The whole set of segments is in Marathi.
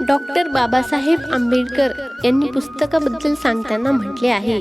डॉक्टर बाबासाहेब आंबेडकर यांनी पुस्तकाबद्दल सांगताना म्हटले आहे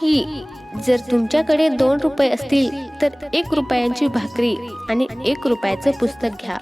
की जर तुमच्याकडे दोन रुपये असतील तर एक रुपयांची भाकरी आणि एक रुपयाचं पुस्तक घ्या.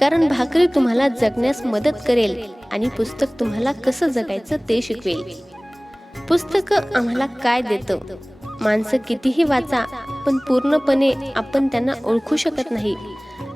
कारण भाकरी तुम्हाला जगण्यास मदत करेल आणि पुस्तक तुम्हाला कसं जगायचं ते शिकवेल. पुस्तकं आम्हाला काय देतं? माणसं कितीही वाचा पण पूर्णपणे आपण त्यांना ओळखू शकत नाही.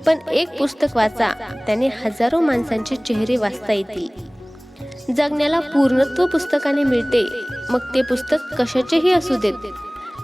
पण एक पुस्तक वाचा त्याने हजारो माणसांचे चेहरे वाचता येतील. जगण्याला पूर्णत्व पुस्तकाने मिळते मग ते पुस्तक कशाचेही असू देत.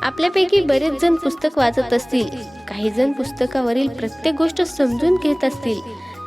आपल्यापैकी बरेच जण पुस्तक वाचत असतील काही जण पुस्तकावरील प्रत्येक गोष्ट समजून घेत असतील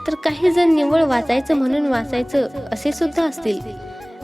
तर काही जण निव्वळ वाचायचं म्हणून वाचायचं असे सुद्धा असतील.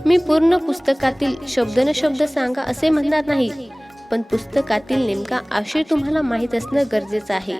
मी पूर्ण पुस्तकातील शब्द न शब्द सांगा असे म्हणणार नाही पण पुस्तकातील नेमका आशय तुम्हाला माहीत असणं गरजेचं आहे.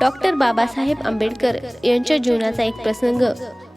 डॉक्टर बाबासाहेब आंबेडकर यांच्या जीवनाचा एक प्रसंग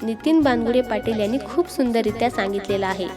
नितीन बानगुडे पाटील यांनी खूप सुंदररित्या सांगितलेला आहे.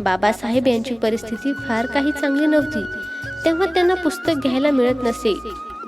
बाबासाहेब यांची परिस्थिती फार काही चांगली नव्हती. तेव्हा त्यांना पुस्तक घ्यायला मिळत नसे.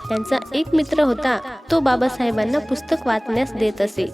त्यांचा एक मित्र होता तो बाबासाहेबांना पुस्तक वाचण्यास देत असे.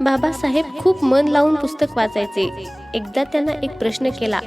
बाबासाहेब खूप मन लावून पुस्तक वाचायचे. एकदा त्यांना एक प्रश्न केला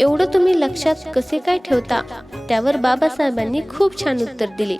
एवढं तुम्ही लक्षात कसे काय ठेवता? त्यावर बाबासाहेबांनी खूप छान उत्तर दिले.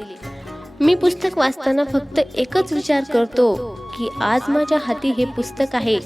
मी पुस्तक वाचताना फक्त एकच विचार करतो की आज माझ्या हाती हे पुस्तक आहे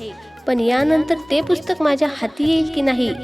पण यानंतर ते पुस्तक माझ्या हाती येईल की नाही?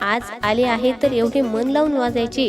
आज आले आहे तर एवढे मन लावून वाचायचे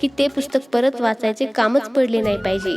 की ते पुस्तक परत वाचायचे कामच पडले नाही पाहिजे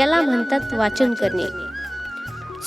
याला म्हणतात वाचन करणे.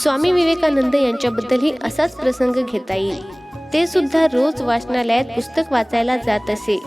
स्वामी विवेकानंद यांच्याबद्दलही असाच प्रसंग घेता येईल. ते सुद्धा रोज वाचनालयात पुस्तक वाचायला जात असे.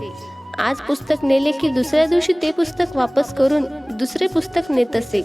आज पुस्तक नेले की दुसऱ्या दिवशी ते पुस्तक वापस करून दुसरे पुस्तक नेत असे.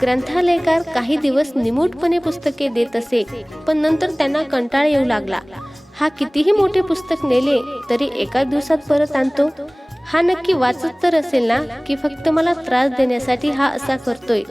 ग्रंथालयकार काही दिवस निमूटपणे पुस्तके देत असे पण नंतर त्यांना कंटाळ येऊ लागला. हा कितीही मोठे पुस्तक नेले तरी एका दिवसात परत आणतो? हा नक्की वाचत तर असेल ना की फक्त मला त्रास देण्यासाठी हा असा करतोय?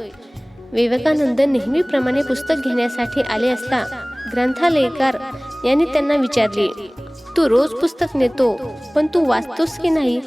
विवेकानंद नेहमीप्रमाणे पुस्तक घेण्यासाठी आले असता ग्रंथालयकार यांनी त्यांना विचारले तू रोज पुस्तक नेतो पण तू वाचतोस की नाही?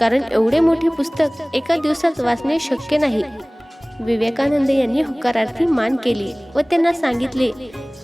कारण एवढे मोठे पुस्तक एका दिवसात वाचणे शक्य नाही. विवेकानंद यांनी होकारार्थी मान केली व त्यांना सांगितले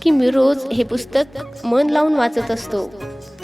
की मी रोज हे पुस्तक मन लावून वाचत असतो.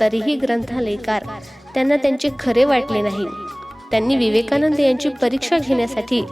तरीही ग्रंथालयकार त्यांना त्यांचे खरे वाटले नाही. त्यांनी विवेकानंद यांची परीक्षा घेण्यासाठी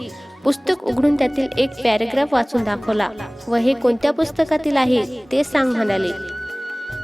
पुस्तक उघडून त्यातील एक पॅरेग्राफ वाचून दाखवला. व हे कोणत्या पुस्तकातील आहे ते सांग म्हणाले.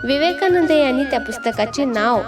विवेकानंद यांनी त्या पुस्तकाचे नाव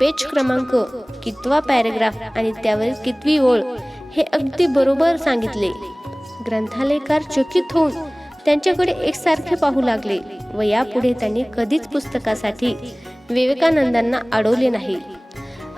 पेज क्रमांक कितवा पॅरेग्राफ आणि त्यावरील कितवी ओळ हे अगदी बरोबर सांगितले. ग्रंथालयकार चकित होऊन त्यांच्याकडे एकसारखे पाहू लागले व यापुढे त्यांनी कधीच पुस्तकासाठी विवेकानंदांना अडवले नाही.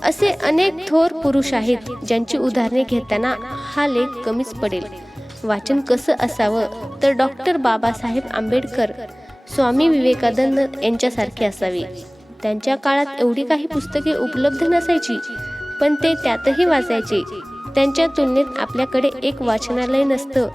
असे अनेक थोर पुरुष आहेत ज्यांची उदाहरणे घेताना हा लेख कमीच पडेल. वाचन कसं असावं? तर डॉक्टर बाबासाहेब आंबेडकर स्वामी विवेकानंद यांच्यासारखे असावे. त्यांच्या काळात एवढी काही पुस्तके उपलब्ध नसायची पण ते त्यातही वाचायचे. त्यांच्या तुलनेत आपल्याकडे एक वाचनालय नसतं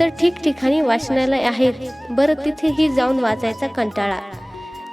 तर ठिकठिकाणी वाचनालय आहेत. बरं तिथेही जाऊन वाचायचा कंटाळा.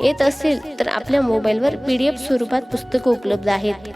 येत असेल तर आपल्या मोबाईलवर पी डी एफ स्वरूपात पुस्तकं उपलब्ध आहेत.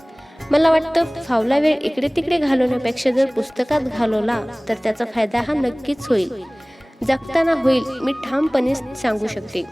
मला वाटतं फावला वेळ इकडे तिकडे घालवण्यापेक्षा जर पुस्तकात घालवला तर त्याचा फायदा हा नक्कीच होईल. जगताना होईल मी ठामपणे सांगू शकते.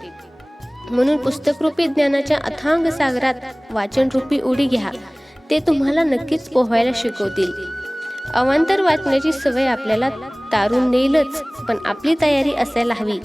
म्हणून पुस्तकरूपी ज्ञानाच्या अथांग सागरात वाचनरूपी उडी घ्या. ते तुम्हाला नक्कीच पोहायला शिकवतील. अवांतर वाचण्याची सवय आपल्याला तारून नेईलच पण आपली तयारी असायला हवी.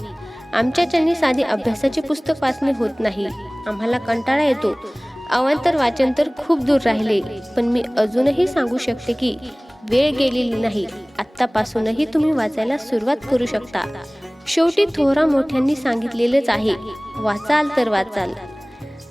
आमच्याच्यानी साधी अभ्यासाचे पुस्तक वाचणे होत नाही. आम्हाला कंटाळा येतो. अवांतर वाचन तर खूप दूर राहिले पण मी अजूनही सांगू शकते की वेळ गेलेली नाही. आत्तापासूनही तुम्ही वाचायला सुरुवात करू शकता. शेवटी थोरा मोठ्यांनी सांगितलेलंच आहे. वाचाल तर वाचाल.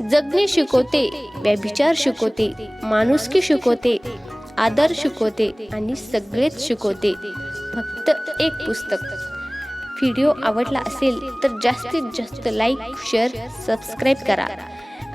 जगणे शिकवते व्यभिचार शिकवते माणुसकी शिकवते आदर शिकवते आणि सगळेच शिकवते. फक्त एक पुस्तक. व्हिडिओ आवडला असेल तर जास्तीत जास्त लाईक शेअर सबस्क्राईब करा.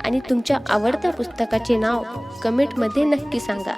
आणि तुमच्या आवडत्या पुस्तकाचे नाव कमेंटमध्ये नक्की सांगा.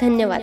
धन्यवाद.